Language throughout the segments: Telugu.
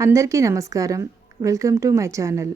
అందరికీ నమస్కారం. Welcome to my channel.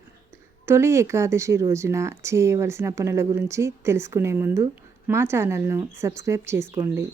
తొలి ఏకాదశి రోజున చేయవలసిన పనుల గురించి తెలుసుకునే ముందు మా ఛానల్ను సబ్స్క్రైబ్ చేసుకోండి.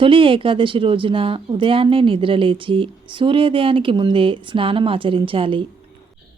తొలి ఏకాదశి రోజున ఉదయాన్నే నిద్రలేచి సూర్యోదయానికి ముందే స్నానం ఆచరించాలి.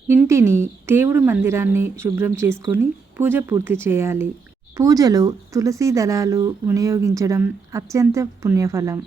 ఇంటిని దేవుడి మందిరాన్ని శుభ్రం చేసుకొని పూజ పూర్తి చేయాలి. పూజలో తులసి దళాలు వినియోగించడం అత్యంత పుణ్యఫలం.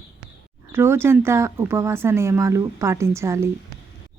రోజంతా ఉపవాస నియమాలు పాటించాలి.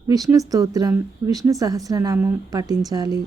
విష్ణు స్తోత్రం విష్ణు సహస్రనామం పఠించాలి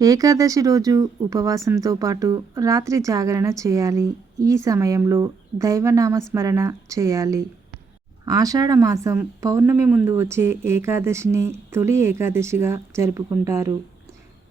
ఏకాదశి రోజు ఉపవాసంతో పాటు రాత్రి జాగరణ చేయాలి. ఈ సమయంలో దైవనామస్మరణ చేయాలి. ఆషాఢమాసం పౌర్ణమి ముందు వచ్చే ఏకాదశిని తొలి ఏకాదశిగా జరుపుకుంటారు.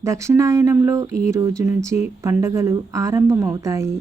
దక్షిణాయనంలో ఈ రోజు నుంచి పండగలు ఆరంభమవుతాయి.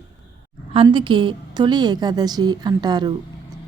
అందుకే తొలి ఏకాదశి అంటారు.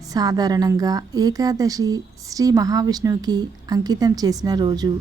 సాధారణంగా ఏకాదశి శ్రీ మహావిష్ణువుకి అంకితం చేసిన రోజు.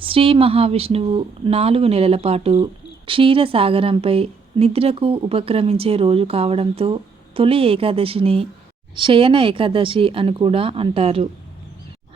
శ్రీ మహావిష్ణువు నాలుగు నెలల పాటు క్షీరసాగరంపై నిద్రకు ఉపక్రమించే రోజు కావడంతో తొలి ఏకాదశిని శయన ఏకాదశి అని కూడా అంటారు.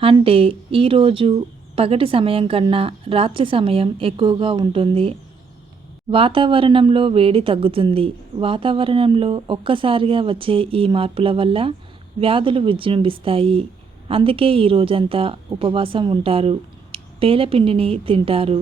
అంటే ఈరోజు పగటి సమయం కన్నా రాత్రి సమయం ఎక్కువగా ఉంటుంది. వాతావరణంలో వేడి తగ్గుతుంది. వాతావరణంలో ఒక్కసారిగా వచ్చే ఈ మార్పుల వల్ల వ్యాధులు విజృంభిస్తాయి. అందుకే ఈ రోజంతా ఉపవాసం ఉంటారు. పేలపిండిని తింటారు.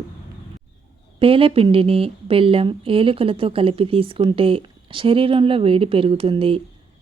పేలపిండిని బెల్లం ఏలుకలతో కలిపి తీసుకుంటే శరీరంలో వేడి పెరుగుతుంది.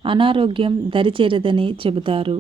అనారోగ్యం దరిచేరదని చెబుతారు.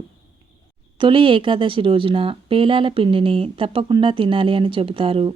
తొలి ఏకాదశి రోజున పేలాల పిండిని తప్పకుండా తినాలి అని చెబుతారు.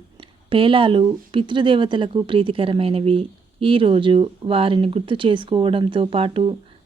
పేలాలు పితృదేవతలకు ప్రీతికరమైనవి. ఈరోజు వారిని గుర్తు చేసుకోవడంతో పాటు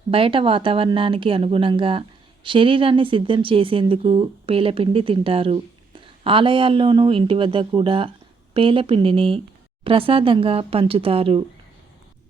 బయట వాతావరణానికి అనుగుణంగా శరీరాన్ని సిద్ధం చేసేందుకు పేలపిండి తింటారు. ఆలయాల్లోనూ ఇంటి వద్ద కూడా పేలపిండిని ప్రసాదంగా పంచుతారు.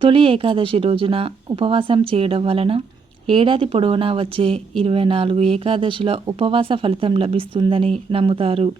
తొలి ఏకాదశి రోజున ఉపవాసం చేయడం వలన ఏడాది పొడవునా వచ్చే ఇరవై నాలుగు ఏకాదశుల ఉపవాస ఫలితం లభిస్తుందని నమ్ముతారు.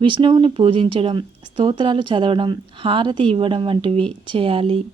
విష్ణువుని పూజించడం స్తోత్రాలు చదవడం హారతి ఇవ్వడం వంటివి చేయాలి.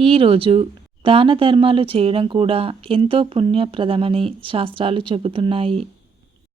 ఈరోజు దాన ధర్మాలు చేయడం కూడా ఎంతో పుణ్యప్రదమని శాస్త్రాలు చెబుతున్నాయి.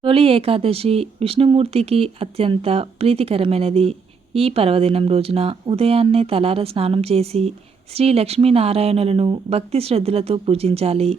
తొలి ఏకాదశి విష్ణుమూర్తికి అత్యంత ప్రీతికరమైనది. ఈ పర్వదినం రోజున ఉదయాన్నే తలార స్నానం చేసి శ్రీ లక్ష్మీనారాయణులను భక్తి శ్రద్ధలతో పూజించాలి.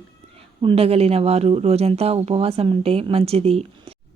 ఉండగలిగిన వారు రోజంతా ఉపవాసం ఉంటే మంచిది.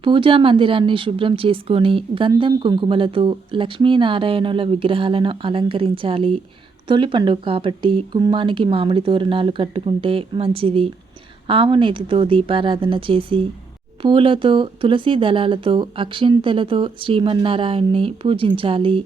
పూజా మందిరాన్ని శుభ్రం చేసుకొని గంధం కుంకుమలతో లక్ష్మీనారాయణుల విగ్రహాలను అలంకరించాలి. తొలి పండుగ కాబట్టి గుమ్మానికి మామిడి తోరణాలు కట్టుకుంటే మంచిది. ఆవునేతితో దీపారాధన చేసి పూలతో తులసి దళాలతో అక్షింతలతో శ్రీమన్నారాయణ్ణి పూజించాలి.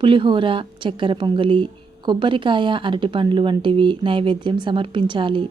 పులిహోర చక్కెర పొంగలి కొబ్బరికాయ అరటిపండ్లు వంటివి నైవేద్యం సమర్పించాలి.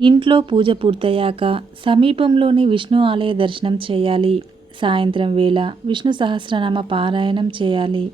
ఇంట్లో పూజ పూర్తయ్యాక సమీపంలోని విష్ణు ఆలయ దర్శనం చేయాలి. సాయంత్రం వేళ విష్ణు సహస్రనామ పారాయణం చేయాలి.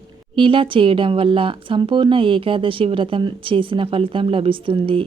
ఇలా చేయడం వల్ల సంపూర్ణ ఏకాదశి వ్రతం చేసిన ఫలితం లభిస్తుంది.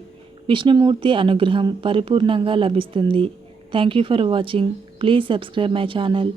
విష్ణుమూర్తి అనుగ్రహం పరిపూర్ణంగా లభిస్తుంది. Thank you for watching please subscribe my channel